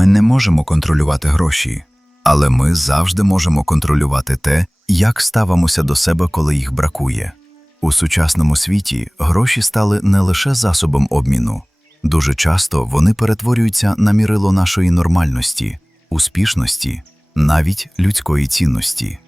Ми не можемо контролювати гроші, але ми завжди можемо контролювати те, як ставимося до себе, коли їх бракує. У сучасному світі гроші стали не лише засобом обміну. Дуже часто вони перетворюються на мірило нашої нормальності, успішності, навіть людської цінності.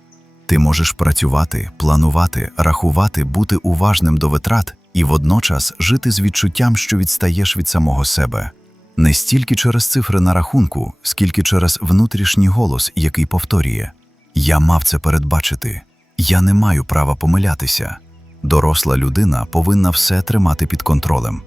Ти можеш працювати, планувати, рахувати, бути уважним до витрат і водночас жити з відчуттям, що відстаєш від самого себе. Не стільки через цифри на рахунку, скільки через внутрішній голос, який повторює: Я мав це передбачити, я не маю права помилятися. Доросла людина повинна все тримати під контролем.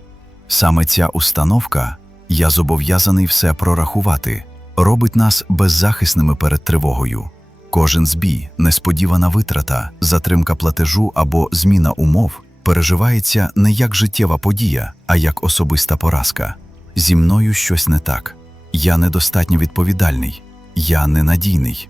Саме ця установка я зобов'язаний все прорахувати, робить нас беззахисними перед тривогою. Кожен збій, несподівана витрата, затримка платежу або зміна умов переживається не як життєва подія, а як особиста поразка. Зі мною щось не так. Я недостатньо відповідальний, я ненадійний.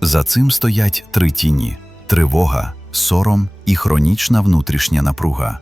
За цим стоять три тіні: тривога, сором і хронічна внутрішня напруга.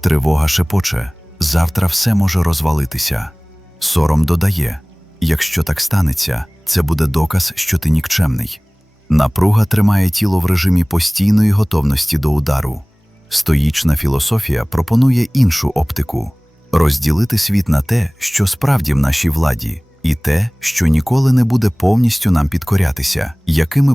Тривога шепоче, завтра все може розвалитися. Сором додає: якщо так станеться, це буде доказ, що ти нікчемний. Напруга тримає тіло в режимі постійної готовності до удару. Стоїчна філософія пропонує іншу оптику розділити світ на те, що справді в нашій владі, і те, що ніколи не буде повністю нам підкорятися, якими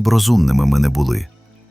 б розумними ми не були.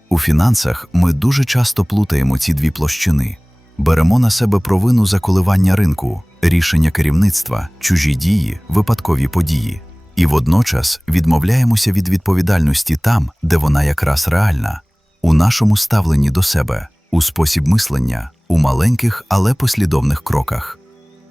У фінансах ми дуже часто плутаємо ці дві площини, беремо на себе провину за коливання ринку, рішення керівництва, чужі дії, випадкові події, і водночас відмовляємося від відповідальності там, де вона якраз реальна, у нашому ставленні до себе, у спосіб мислення, у маленьких, але послідовних кроках.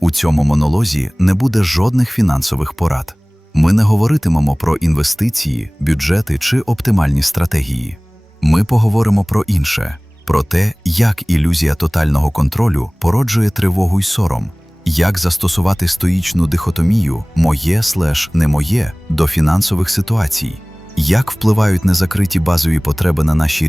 У цьому монолозі не буде жодних фінансових порад. Ми не говоритимемо про інвестиції, бюджети чи оптимальні стратегії. Ми поговоримо про інше, про те, як ілюзія тотального контролю породжує тривогу й сором, як застосувати стоїчну дихотомію моє слеш не моє до фінансових ситуацій, як впливають незакриті базові потреби на наші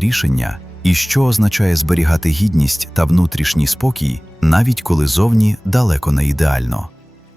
рішення, і що означає зберігати гідність та внутрішній спокій, навіть коли зовні далеко не ідеально.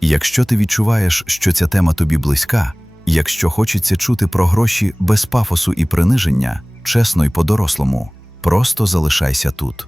Якщо ти відчуваєш, що ця тема тобі близька, якщо хочеться чути про гроші без пафосу і приниження, чесно й по-дорослому, просто залишайся тут.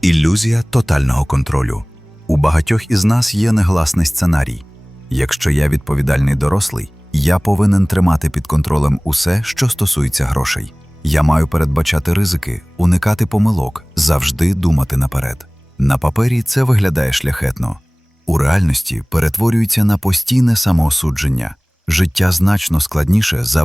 Ілюзія тотального контролю. У багатьох із нас є негласний сценарій. Якщо я відповідальний дорослий, я повинен тримати під контролем усе, що стосується грошей. Я маю передбачати ризики, уникати помилок, завжди думати наперед. На папері це виглядає шляхетно. У реальності перетворюється на постійне самоосудження. Життя значно складніше за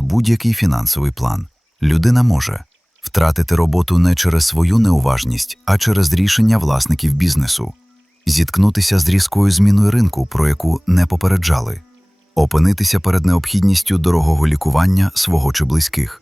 будь-який фінансовий план. Людина може втратити роботу не через свою неуважність, а через рішення власників бізнесу, зіткнутися з різкою зміною ринку, про яку не попереджали, опинитися перед необхідністю дорогого лікування свого чи близьких,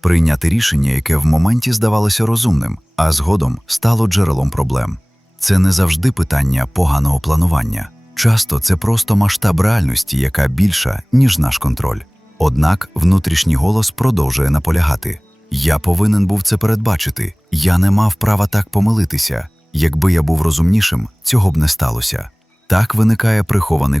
прийняти рішення, яке в моменті здавалося розумним, а згодом стало джерелом проблем. Це не завжди питання поганого планування. Часто це просто масштаб реальності, яка більша, ніж наш контроль. Однак внутрішній голос продовжує наполягати: я повинен був це передбачити, я не мав права так помилитися. Якби я був розумнішим, цього б не сталося. Так виникає прихований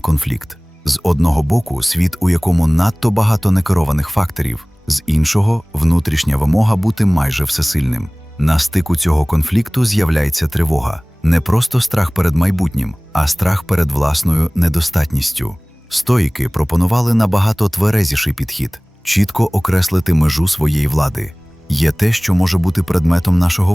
конфлікт. З одного боку, світ, у якому надто багато некерованих факторів, з іншого внутрішня вимога бути майже всесильним. На стику цього конфлікту з'являється тривога, не просто страх перед майбутнім, а страх перед власною недостатністю. Стоїки пропонували набагато тверезіший підхід, чітко окреслити межу своєї влади. Є те, що може бути предметом нашого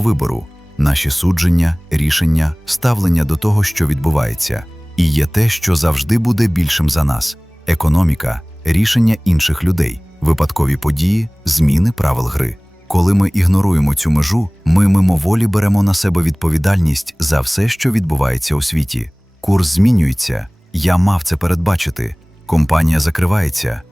вибору, наші судження, рішення, ставлення до того, що відбувається, і є те, що завжди буде більшим за нас: економіка, рішення інших людей, випадкові події, зміни правил гри. Коли ми ігноруємо цю межу, ми мимоволі беремо на себе відповідальність за все, що відбувається у світі. Курс змінюється. Я мав це передбачити. Компанія закривається.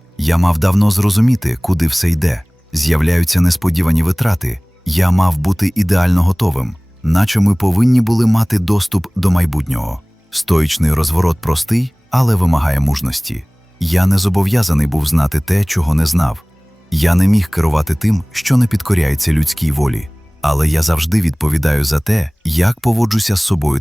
Я мав давно зрозуміти, куди все йде. З'являються несподівані витрати. Я мав бути ідеально готовим, наче ми повинні були мати доступ до майбутнього. Стоїчний розворот простий, але вимагає мужності. Я не зобов'язаний був знати те, чого не знав. Я не міг керувати тим, що не підкоряється людській волі, але я завжди відповідаю за те, як поводжуся з собою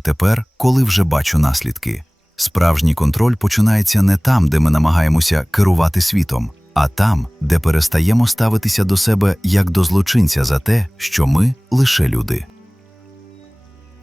тепер, коли вже бачу наслідки. Справжній контроль починається не там, де ми намагаємося керувати світом, а там, де перестаємо ставитися до себе як до злочинця за те, що ми лише люди.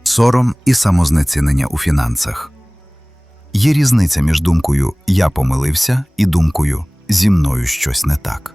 Сором і самознецінення у фінансах. Є різниця між думкою Я помилився і думкою Зі мною щось не так.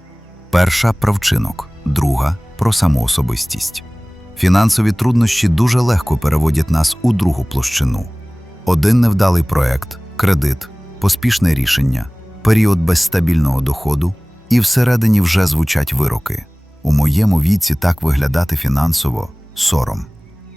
Перша про вчинок, друга про самоособистість. Фінансові труднощі дуже легко переводять нас у другу площину. Один невдалий проект, кредит, поспішне рішення, період без стабільного доходу, і всередині вже звучать вироки. У моєму віці так виглядати фінансово сором.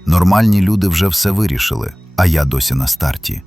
Нормальні люди вже все вирішили, а я досі на старті.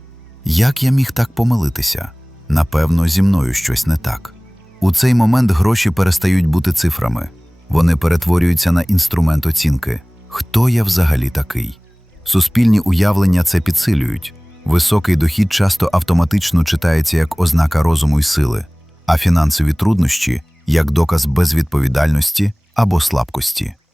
Як я міг так помилитися? Напевно, зі мною щось не так. У цей момент гроші перестають бути цифрами, вони перетворюються на інструмент оцінки. Хто я взагалі такий? Суспільні уявлення це підсилюють. Високий дохід часто автоматично читається як ознака розуму й сили, а фінансові труднощі як доказ безвідповідальності або слабкості.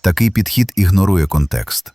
Такий підхід ігнорує контекст.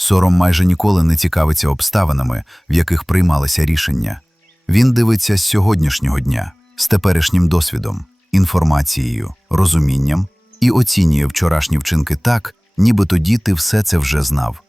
Сором майже ніколи не цікавиться обставинами, в яких приймалися рішення. Він дивиться з сьогоднішнього дня, з теперішнім досвідом, інформацією, розумінням і оцінює вчорашні вчинки так, ніби тоді ти все це вже знав.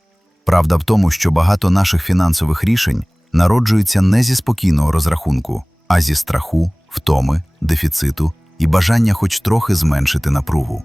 Правда в тому, що багато наших фінансових рішень народжуються не зі спокійного розрахунку, а зі страху, втоми, дефіциту і бажання хоч трохи зменшити напругу.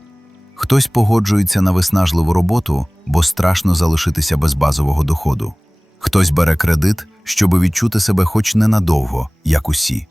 Хтось погоджується на виснажливу роботу, бо страшно залишитися без базового доходу. Хтось бере кредит, щоб відчути себе хоч ненадовго, як усі.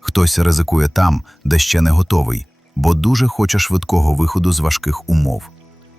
Хтось ризикує там, де ще не готовий, бо дуже хоче швидкого виходу з важких умов.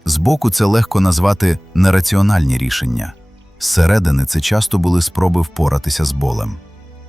Збоку це легко назвати нераціональні рішення. Зсередини це часто були спроби впоратися з болем.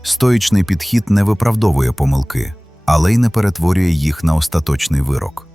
Стоїчний підхід не виправдовує помилки, але й не перетворює їх на остаточний вирок.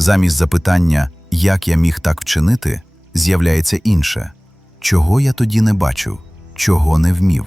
Замість запитання, як я міг так вчинити, з'являється інше чого я тоді не бачу, чого не вмів,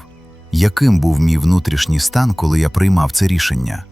яким був мій внутрішній стан, коли я приймав це рішення.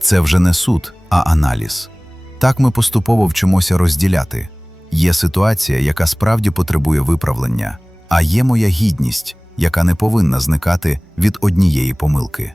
Це вже не суд, а аналіз. Так ми поступово вчимося розділяти. Є ситуація, яка справді потребує виправлення, а є моя гідність, яка не повинна зникати від однієї помилки.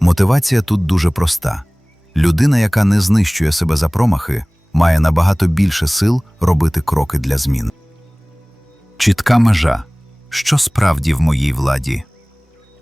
Мотивація тут дуже проста. Людина, яка не знищує себе за промахи, має набагато більше сил робити кроки для змін. Чітка межа. Що справді в моїй владі?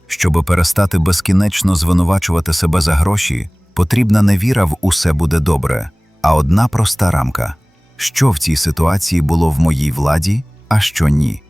Щоби перестати безкінечно звинувачувати себе за гроші, потрібна не віра в усе буде добре, а одна проста рамка що в цій ситуації було в моїй владі, а що ні.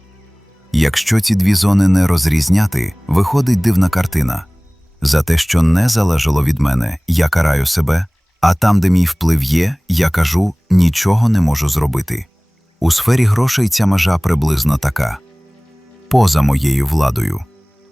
Якщо ці дві зони не розрізняти, виходить дивна картина. За те, що не залежало від мене, я караю себе, а там, де мій вплив є, я кажу нічого не можу зробити. У сфері грошей ця межа приблизно така. Поза моєю владою.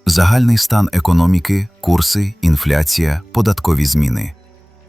Загальний стан економіки, курси, інфляція, податкові зміни,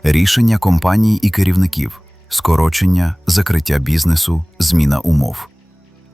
рішення компаній і керівників, скорочення, закриття бізнесу, зміна умов,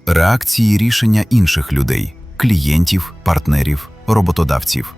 реакції рішення інших людей, клієнтів, партнерів, роботодавців,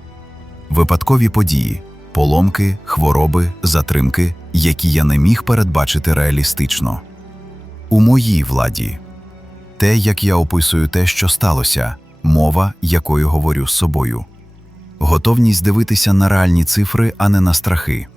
випадкові події, поломки, хвороби, затримки, які я не міг передбачити реалістично. У моїй владі. Те, як я описую те, що сталося, мова, якою говорю з собою, готовність дивитися на реальні цифри, а не на страхи.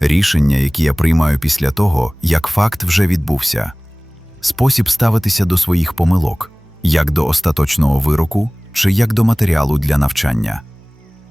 Рішення, які я приймаю після того, як факт вже відбувся, спосіб ставитися до своїх помилок, як до остаточного вироку чи як до матеріалу для навчання.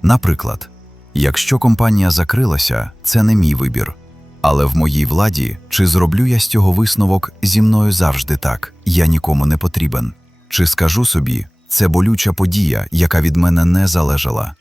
Наприклад, якщо компанія закрилася, це не мій вибір. Але в моїй владі чи зроблю я з цього висновок зі мною завжди так, я нікому не потрібен, чи скажу собі, це болюча подія, яка від мене не залежала.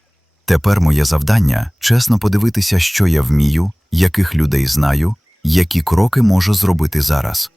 Тепер моє завдання чесно подивитися, що я вмію, яких людей знаю, які кроки можу зробити зараз.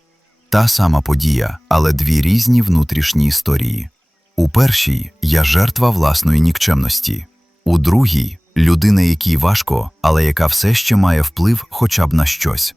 Та сама подія, але дві різні внутрішні історії. У першій я жертва власної нікчемності, у другій людина, якій важко, але яка все ще має вплив хоча б на щось.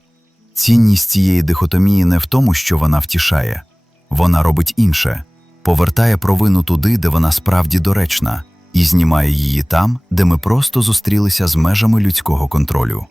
Цінність цієї дихотомії не в тому, що вона втішає, вона робить інше, повертає провину туди, де вона справді доречна, і знімає її там, де ми просто зустрілися з межами людського контролю.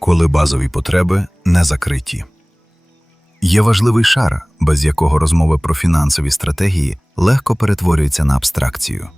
Коли базові потреби не закриті. Є важливий шар, без якого розмови про фінансові стратегії легко перетворюються на абстракцію.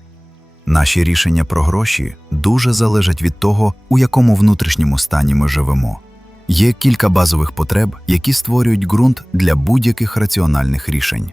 Наші рішення про гроші дуже залежать від того, у якому внутрішньому стані ми живемо. Є кілька базових потреб, які створюють ґрунт для будь-яких раціональних рішень.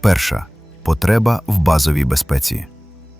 Перша потреба в базовій безпеці.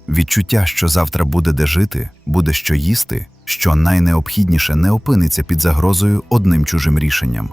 Відчуття, що завтра буде де жити, буде що їсти, що найнеобхідніше не опиниться під загрозою одним чужим рішенням.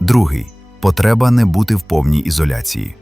Другий потреба не бути в повній ізоляції.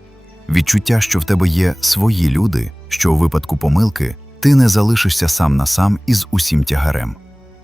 Відчуття, що в тебе є свої люди, що у випадку помилки ти не залишишся сам на сам із усім тягарем.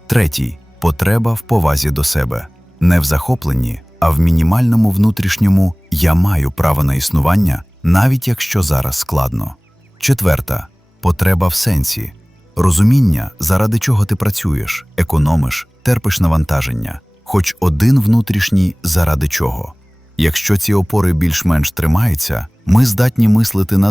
Третій потреба в повазі до себе, не в захопленні, а в мінімальному внутрішньому я маю право на існування, навіть якщо зараз складно. Четверта потреба в сенсі, розуміння, заради чого ти працюєш, економиш, терпиш навантаження, хоч один внутрішній заради чого. Якщо ці опори більш-менш тримаються, ми здатні мислити на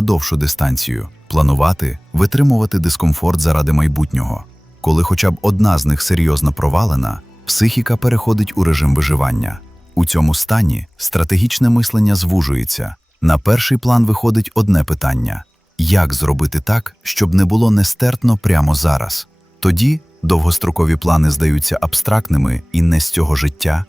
довшу дистанцію, планувати, витримувати дискомфорт заради майбутнього. Коли хоча б одна з них серйозно провалена, психіка переходить у режим виживання. У цьому стані стратегічне мислення звужується. На перший план виходить одне питання: як зробити так, щоб не було нестерпно прямо зараз? Тоді довгострокові плани здаються абстрактними і не з цього життя,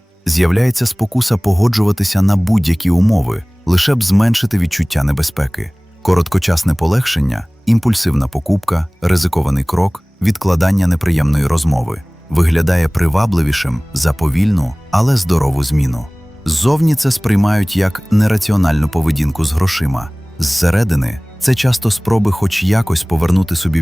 з'являється спокуса погоджуватися на будь-які умови, лише б зменшити відчуття небезпеки. Короткочасне полегшення, імпульсивна покупка, ризикований крок, відкладання неприємної розмови виглядає привабливішим за повільну, але здорову зміну. Ззовні це сприймають як нераціональну поведінку з грошима. Зсередини це часто спроби хоч якось повернути собі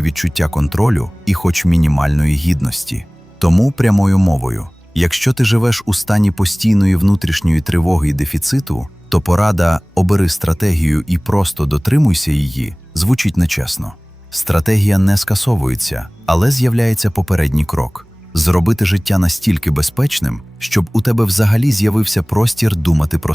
відчуття контролю і хоч мінімальної гідності. Тому прямою мовою, якщо ти живеш у стані постійної внутрішньої тривоги і дефіциту, то порада обери стратегію і просто дотримуйся її звучить нечесно. Стратегія не скасовується, але з'являється попередній крок зробити життя настільки безпечним, щоб у тебе взагалі з'явився простір думати про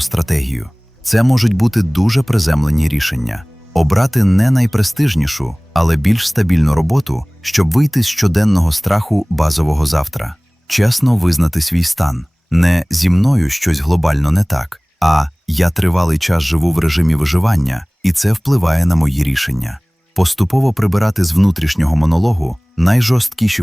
стратегію. Це можуть бути дуже приземлені рішення. Обрати не найпрестижнішу, але більш стабільну роботу, щоб вийти з щоденного страху базового завтра, чесно визнати свій стан. Не зі мною щось глобально не так, а я тривалий час живу в режимі виживання, і це впливає на мої рішення. Поступово прибирати з внутрішнього монологу найжорсткіші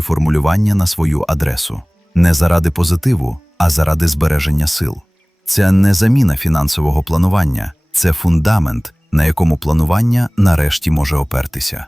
формулювання на свою адресу, не заради позитиву, а заради збереження сил. Це не заміна фінансового планування, це фундамент, на якому планування нарешті може опертися.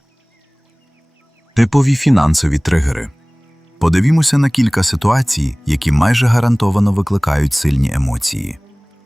Типові фінансові тригери. Подивімося на кілька ситуацій, які майже гарантовано викликають сильні емоції.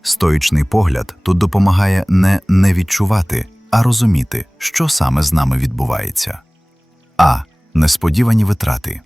Стоїчний погляд тут допомагає не не відчувати, а розуміти, що саме з нами відбувається. А. Несподівані витрати.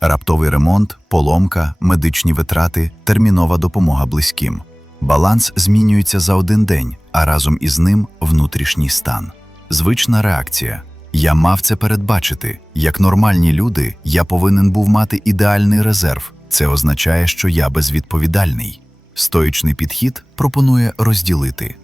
Раптовий ремонт, поломка, медичні витрати, термінова допомога близьким. Баланс змінюється за один день, а разом із ним внутрішній стан. Звична реакція. Я мав це передбачити. Як нормальні люди, я повинен був мати ідеальний резерв. Це означає, що я безвідповідальний. Стоїчний підхід пропонує розділити.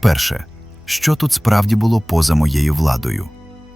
Перше, що тут справді було поза моєю владою.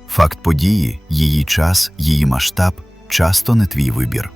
Факт події, її час, її масштаб часто не твій вибір.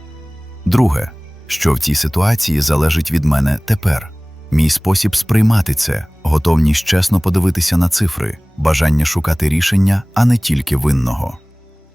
Друге, що в цій ситуації залежить від мене тепер. Мій спосіб сприймати це, готовність чесно подивитися на цифри, бажання шукати рішення, а не тільки винного.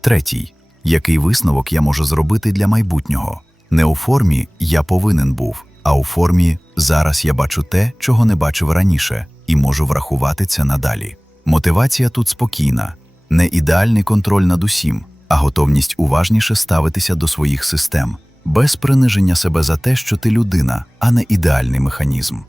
Третій, який висновок я можу зробити для майбутнього. Не у формі я повинен був, а у формі зараз я бачу те, чого не бачив раніше, і можу врахувати це надалі. Мотивація тут спокійна, не ідеальний контроль над усім, а готовність уважніше ставитися до своїх систем, без приниження себе за те, що ти людина, а не ідеальний механізм.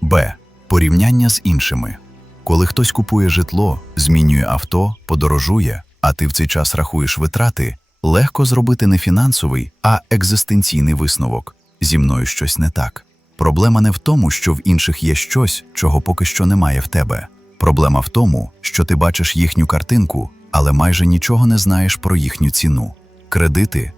Б. Порівняння з іншими. Коли хтось купує житло, змінює авто, подорожує, а ти в цей час рахуєш витрати, легко зробити не фінансовий, а екзистенційний висновок. Зі мною щось не так. Проблема не в тому, що в інших є щось, чого поки що немає в тебе. Проблема в тому, що ти бачиш їхню картинку, але майже нічого не знаєш про їхню ціну. Кредити,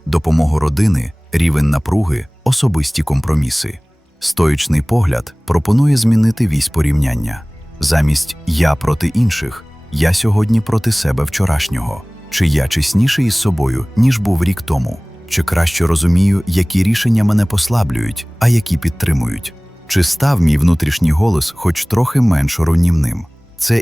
допомогу родини, рівень напруги, особисті компроміси. Стоїчний погляд пропонує змінити вісь порівняння. Замість я проти інших, я сьогодні проти себе вчорашнього. Чи я чесніший із собою, ніж був рік тому? Чи краще розумію, які рішення мене послаблюють, а які підтримують? Чи став мій внутрішній голос хоч трохи менш руйнівним? Це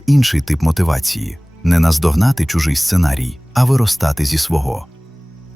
інший тип мотивації. не наздогнати чужий сценарій, а виростати зі свого.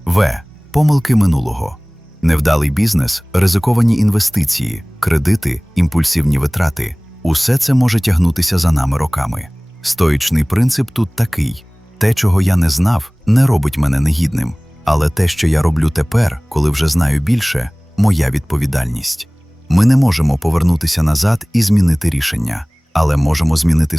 В. Помилки минулого. Невдалий бізнес, ризиковані інвестиції, кредити, імпульсивні витрати усе це може тягнутися за нами роками. Стоїчний принцип тут такий: те, чого я не знав, не робить мене негідним. Але те, що я роблю тепер, коли вже знаю більше, моя відповідальність. Ми не можемо повернутися назад і змінити рішення, але можемо змінити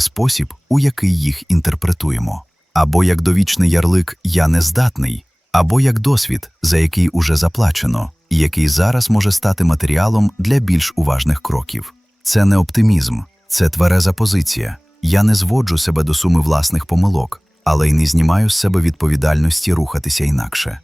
спосіб, у який їх інтерпретуємо. Або як довічний ярлик Я не здатний, або як досвід, за який уже заплачено, і який зараз може стати матеріалом для більш уважних кроків. Це не оптимізм, це твереза позиція. Я не зводжу себе до суми власних помилок, але й не знімаю з себе відповідальності рухатися інакше.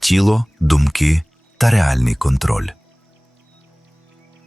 Тіло, думки та реальний контроль.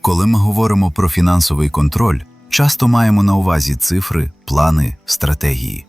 Коли ми говоримо про фінансовий контроль, часто маємо на увазі цифри, плани, стратегії.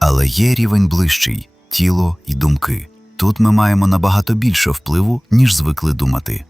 Але є рівень ближчий тіло і думки. Тут ми маємо набагато більше впливу, ніж звикли думати.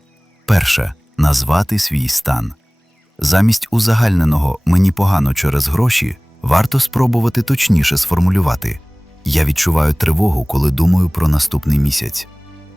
Перше назвати свій стан. Замість узагальненого мені погано через гроші варто спробувати точніше сформулювати. Я відчуваю тривогу, коли думаю про наступний місяць.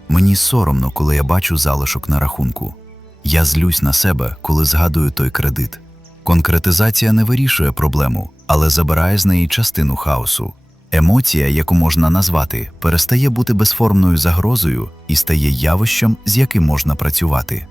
Мені соромно, коли я бачу залишок на рахунку. Я злюсь на себе, коли згадую той кредит. Конкретизація не вирішує проблему, але забирає з неї частину хаосу. Емоція, яку можна назвати, перестає бути безформною загрозою і стає явищем, з яким можна працювати.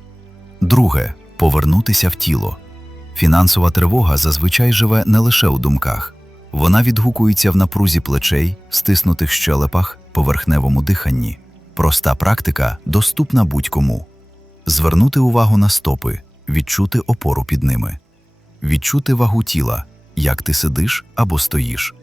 Друге повернутися в тіло. Фінансова тривога зазвичай живе не лише у думках, вона відгукується в напрузі плечей, стиснутих щелепах, поверхневому диханні. Проста практика доступна будь-кому. Звернути увагу на стопи, відчути опору під ними, відчути вагу тіла, як ти сидиш або стоїш,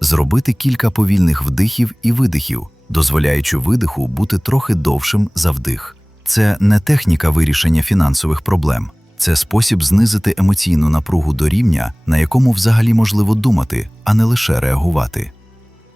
зробити кілька повільних вдихів і видихів, дозволяючи видиху бути трохи довшим за вдих. Це не техніка вирішення фінансових проблем, це спосіб знизити емоційну напругу до рівня, на якому взагалі можливо думати, а не лише реагувати.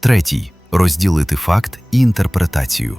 Третій розділити факт і інтерпретацію.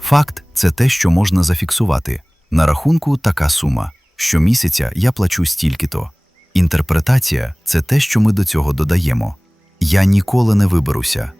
Факт це те, що можна зафіксувати. На рахунку така сума. Щомісяця я плачу стільки-то. Інтерпретація це те, що ми до цього додаємо. Я ніколи не виберуся,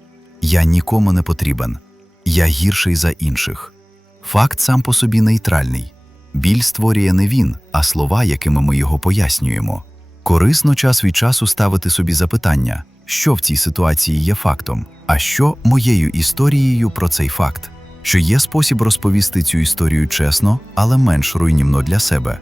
я нікому не потрібен, я гірший за інших. Факт сам по собі нейтральний. Біль створює не він, а слова, якими ми його пояснюємо. Корисно час від часу ставити собі запитання, що в цій ситуації є фактом, а що моєю історією про цей факт, що є спосіб розповісти цю історію чесно, але менш руйнівно для себе.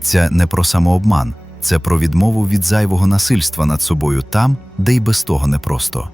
Це не про самообман, це про відмову від зайвого насильства над собою там, де й без того непросто.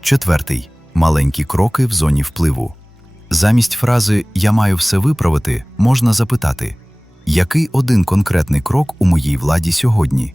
Четвертий маленькі кроки в зоні впливу. Замість фрази Я маю все виправити можна запитати, який один конкретний крок у моїй владі сьогодні?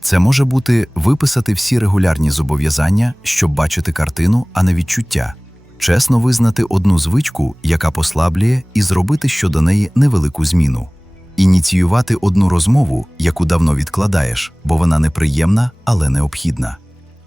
Це може бути виписати всі регулярні зобов'язання, щоб бачити картину, а не відчуття, чесно визнати одну звичку, яка послаблює, і зробити щодо неї невелику зміну, ініціювати одну розмову, яку давно відкладаєш, бо вона неприємна, але необхідна.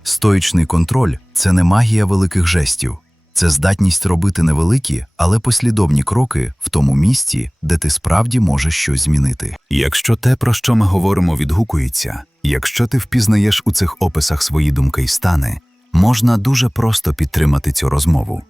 Стоїчний контроль це не магія великих жестів. Це здатність робити невеликі, але послідовні кроки в тому місці, де ти справді можеш щось змінити. Якщо те, про що ми говоримо, відгукується, якщо ти впізнаєш у цих описах свої думки й стани, можна дуже просто підтримати цю розмову.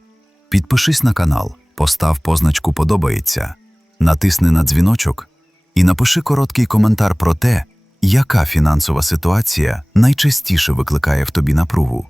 Підпишись на канал, постав позначку Подобається, натисни на дзвіночок і напиши короткий коментар про те, яка фінансова ситуація найчастіше викликає в тобі напругу.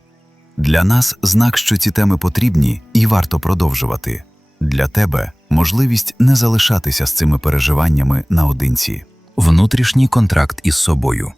Для нас знак, що ці теми потрібні і варто продовжувати. Для тебе можливість не залишатися з цими переживаннями наодинці. Внутрішній контракт із собою.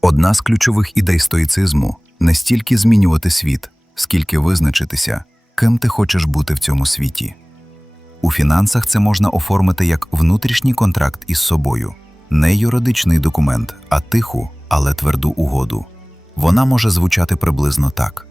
Одна з ключових ідей стоїцизму не стільки змінювати світ, скільки визначитися, ким ти хочеш бути в цьому світі. У фінансах це можна оформити як внутрішній контракт із собою, не юридичний документ, а тиху, але тверду угоду. Вона може звучати приблизно так: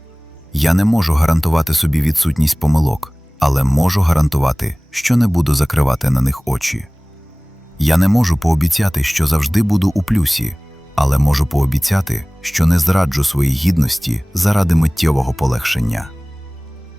я не можу гарантувати собі відсутність помилок, але можу гарантувати, що не буду закривати на них очі. Я не можу пообіцяти, що завжди буду у плюсі, але можу пообіцяти, що не зраджу своїй гідності заради миттєвого полегшення.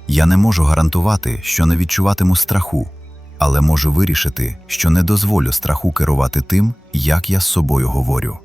Я не можу гарантувати, що не відчуватиму страху, але можу вирішити, що не дозволю страху керувати тим, як я з собою говорю.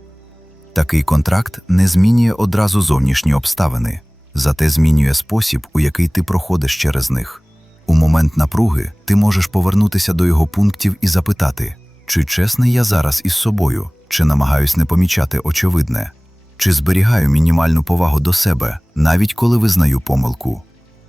Такий контракт не змінює одразу зовнішні обставини, зате змінює спосіб, у який ти проходиш через них. У момент напруги ти можеш повернутися до його пунктів і запитати, чи чесний я зараз із собою, чи намагаюсь не помічати очевидне, чи зберігаю мінімальну повагу до себе, навіть коли визнаю помилку,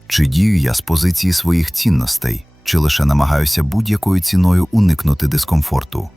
чи дію я з позиції своїх цінностей, чи лише намагаюся будь-якою ціною уникнути дискомфорту.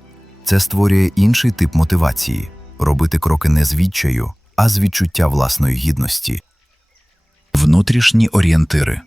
Це створює інший тип мотивації робити кроки не з відчаю, а з відчуття власної гідності. Внутрішні орієнтири.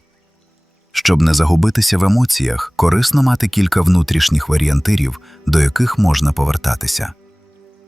Щоб не загубитися в емоціях, корисно мати кілька внутрішніх орієнтирів, до яких можна повертатися.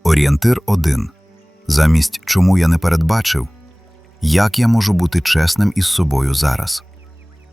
Орієнтир 1. Замість чому я не передбачив, як я можу бути чесним із собою зараз.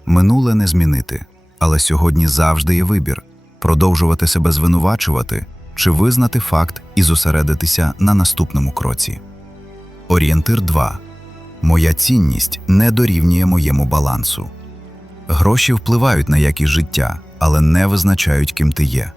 Минуле не змінити, але сьогодні завжди є вибір продовжувати себе звинувачувати чи визнати факт і зосередитися на наступному кроці. Орієнтир 2. Моя цінність не дорівнює моєму балансу. Гроші впливають на якість життя, але не визначають, ким ти є.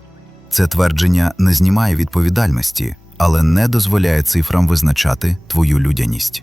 Це твердження не знімає відповідальності, але не дозволяє цифрам визначати твою людяність.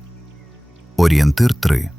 Орієнтир 3.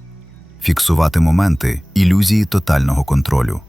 Фіксувати моменти ілюзії тотального контролю.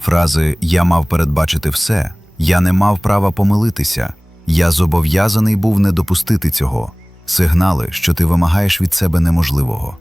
Фрази Я мав передбачити все, я не мав права помилитися, я зобов'язаний був не допустити цього. Сигнали, що ти вимагаєш від себе неможливого.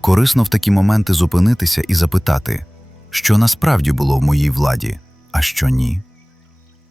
Корисно в такі моменти зупинитися і запитати, що насправді було в моїй владі, а що ні.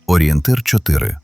Орієнтир 4.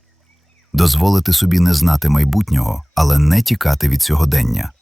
Дозволити собі не знати майбутнього, але не тікати від сьогодення.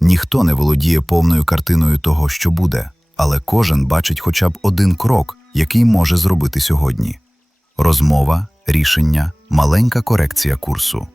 Ніхто не володіє повною картиною того, що буде, але кожен бачить хоча б один крок, який може зробити сьогодні. Розмова, рішення, маленька корекція курсу.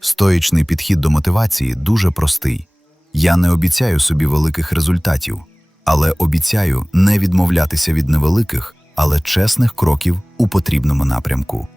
Стоїчний підхід до мотивації дуже простий. Я не обіцяю собі великих результатів, але обіцяю не відмовлятися від невеликих, але чесних кроків у потрібному напрямку.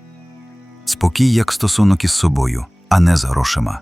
Спокій як стосунок із собою, а не з грошима.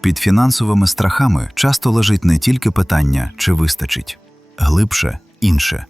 Під фінансовими страхами часто лежить не тільки питання, чи вистачить, глибше інше.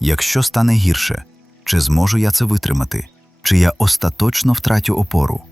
Якщо стане гірше, чи зможу я це витримати, чи я остаточно втратю опору.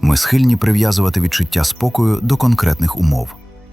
Ми схильні прив'язувати відчуття спокою до конкретних умов,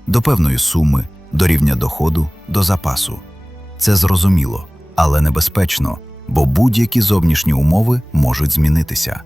до певної суми, до рівня доходу, до запасу. Це зрозуміло, але небезпечно, бо будь-які зовнішні умови можуть змінитися.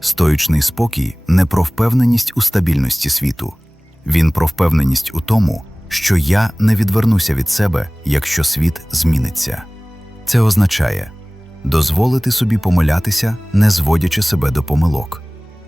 Стоїчний спокій не про впевненість у стабільності світу, він про впевненість у тому, що я не відвернуся від себе, якщо світ зміниться. Це означає дозволити собі помилятися, не зводячи себе до помилок,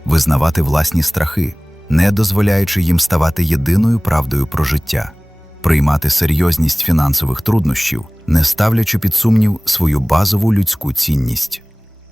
визнавати власні страхи, не дозволяючи їм ставати єдиною правдою про життя, приймати серйозність фінансових труднощів, не ставлячи під сумнів свою базову людську цінність.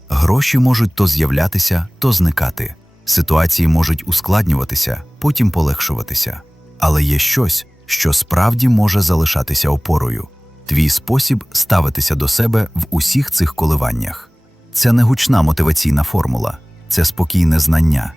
Гроші можуть то з'являтися, то зникати. Ситуації можуть ускладнюватися, потім полегшуватися. Але є щось, що справді може залишатися опорою твій спосіб ставитися до себе в усіх цих коливаннях. Це не гучна мотиваційна формула, це спокійне знання.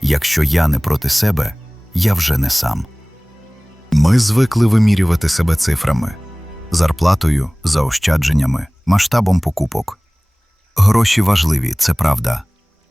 Якщо я не проти себе, я вже не сам. Ми звикли вимірювати себе цифрами, зарплатою, заощадженнями, масштабом покупок. Гроші важливі, це правда.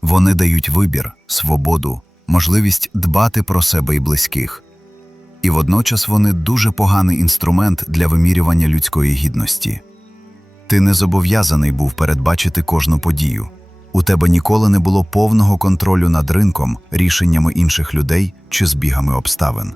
Вони дають вибір, свободу, можливість дбати про себе і близьких. І водночас вони дуже поганий інструмент для вимірювання людської гідності. Ти не зобов'язаний був передбачити кожну подію. У тебе ніколи не було повного контролю над ринком, рішеннями інших людей чи збігами обставин.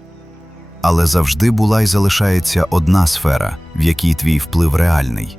Але завжди була і залишається одна сфера, в якій твій вплив реальний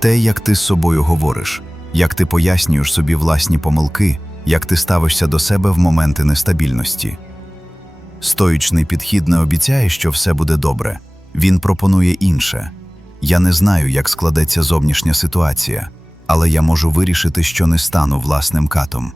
те, як ти з собою говориш, як ти пояснюєш собі власні помилки, як ти ставишся до себе в моменти нестабільності. Стоїчний підхід не обіцяє, що все буде добре. Він пропонує інше. Я не знаю, як складеться зовнішня ситуація, але я можу вирішити, що не стану власним катом.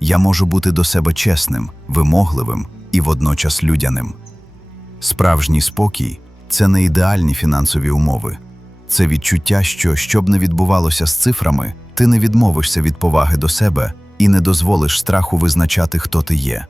Я можу бути до себе чесним, вимогливим і водночас людяним. Справжній спокій це не ідеальні фінансові умови, це відчуття, що, що б не відбувалося з цифрами, ти не відмовишся від поваги до себе і не дозволиш страху визначати, хто ти є.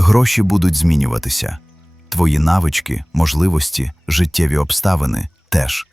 Гроші будуть змінюватися. Твої навички, можливості, життєві обставини теж.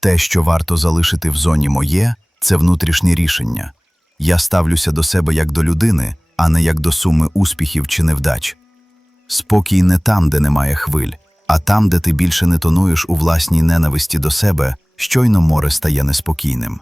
Те, що варто залишити в зоні моє, це внутрішнє рішення. Я ставлюся до себе як до людини, а не як до суми успіхів чи невдач. Спокій не там, де немає хвиль, а там, де ти більше не тонуєш у власній ненависті до себе, щойно море стає неспокійним.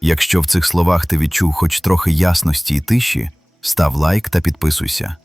Якщо в цих словах ти відчув хоч трохи ясності і тиші, став лайк та підписуйся.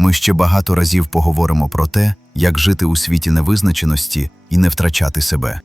Ми ще багато разів поговоримо про те, як жити у світі невизначеності і не втрачати себе.